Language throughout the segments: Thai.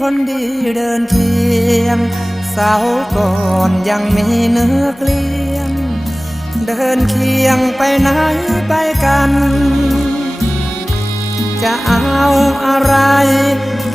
คนดีเดินเคียงเสาก่อนยังมีเนื้อเกลียง เดินเคียงไปไหนไปกัน จะเอาอะไร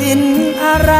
กินอะไร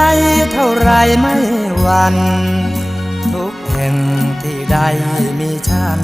เท่าไรไม่หวันทุกแห่งที่ใดมีฉัน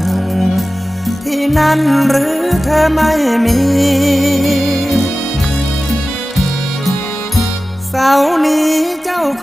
ที่นั่นหรือเธอไม่มี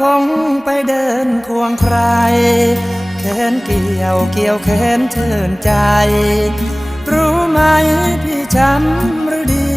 คงไปเดินควงใครแขนเกี่ยวเกี่ยวแขนเชิญใจ รู้ไหมพี่ช้ำหรือดี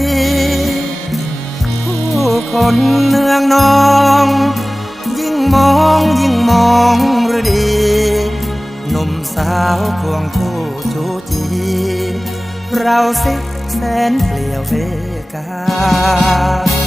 ผู้คนเนืองนอง ยิ่งมองยิ่งมองหรือดีหนุ่มสาวควงคู่จูจี เราสิแสนเปลี่ยวเวกา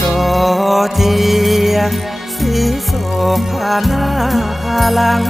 โตเจียสีโสภาหน้าพาหลัง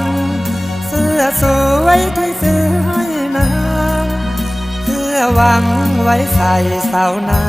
เสื้อสวยที่ซื้อให้นางเพื่อหวังไว้ใส่เสาหน้า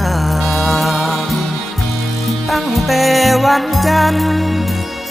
ตั้งแต่วันจันทร์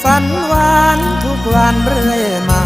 ฝันหวานทุกวันเรื่อยมา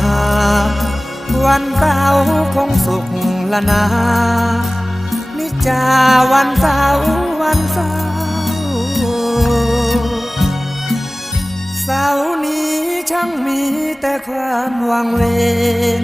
วันเสาร์คงสุขละนา นิจาวันเสาร์ มีแต่ความวังเวง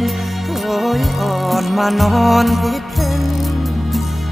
โอยอ่อนมานอนผิดเพลง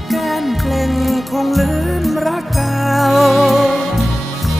แก้มเพลงคงลืมรักเก่า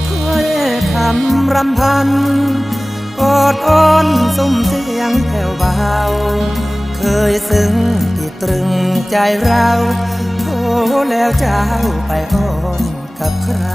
ถ้อยคำรำพันกอดอ้อนสุ่มเสียงแผ่วเบา เคยซึ้งที่ตรึงใจเราโอ้แล้วเจ้าไปอ้อนกับใคร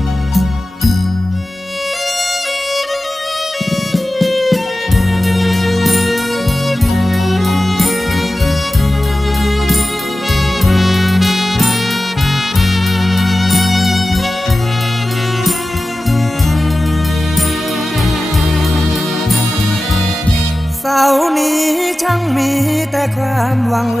าร์นี้ช่างมีแต่ความวังเว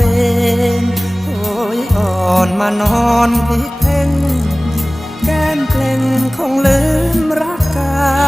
งโอยอ่อนมานอนพิดเพ่งแก้มเกล็งคงลืมรักเก่า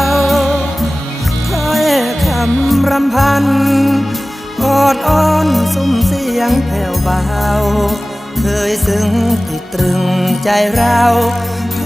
ถ้อยคำรำพันออดอ้อนสุ่มเสียงแผ่วเบา เคยซึ้งติดตรึงใจเราโท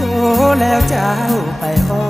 แล้วเจ้าไปอ้อ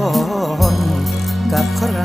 นกับใคร